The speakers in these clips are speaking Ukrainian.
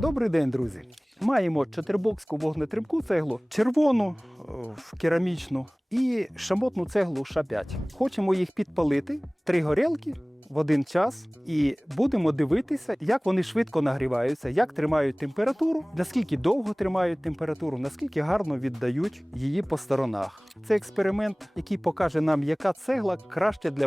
Добрий день, друзі. Маємо чотирибокську вогнетримку цеглу, червону е, в керамічну і шамотну цеглу Ша 5 Хочемо їх підпалити, три горілки в один час, і будемо дивитися, як вони швидко нагріваються, як тримають температуру, наскільки довго тримають температуру, наскільки гарно віддають її по сторонах. Це експеримент, який покаже нам, яка цегла краще для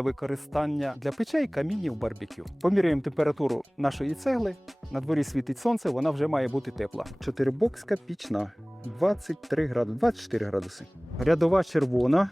використання для печей, камінів, барбекю. Поміряємо температуру нашої цегли. На дворі світить сонце, вона вже має бути тепла. Чотирибокська пічна 23 градуси, 24 градуси. Рядова червона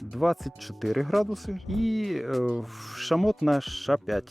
24 градуси. І е, шамотна Ш5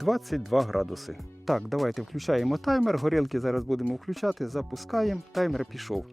22 градуси. Так, давайте включаємо таймер. Горілки зараз будемо включати, запускаємо. Таймер пішов.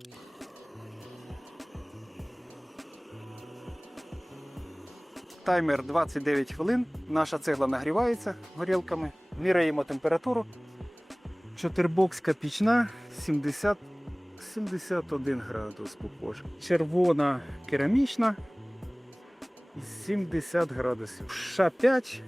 Таймер 29 хвилин. Наша цегла нагрівається горілками. Міряємо температуру. Чотирбокська пічна 70, 71 градус похоже. Червона керамічна 70 градусів. Ша5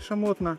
шамотна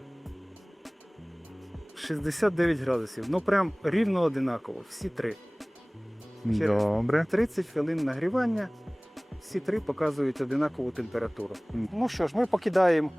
69 градусів. Ну прям рівно одинаково. Всі три. Через Добре. 30 хвилин нагрівання. Всі три показують одинакову температуру. Ну що ж, ми покидаємо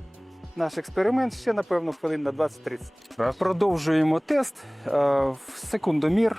наш експеримент ще, напевно, хвилин на 20-30. Раз. Продовжуємо тест. Е, Секундомір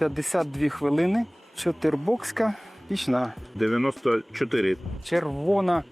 52 хвилини. Чотирбокська пічна, 94. червона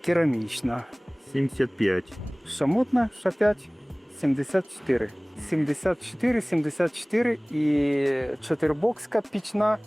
керамічна, 75. шамотна Ш5 74. 74, 74 і чотирбокська пічна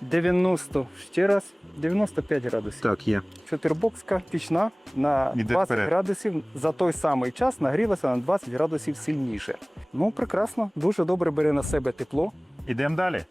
90. Ще раз 95 градусів. Так, є. Чотирбокська пічна на Іде 20 вперед. градусів за той самий час нагрілася на 20 градусів сильніше. Ну, прекрасно, дуже добре бере на себе тепло. Ідемо далі.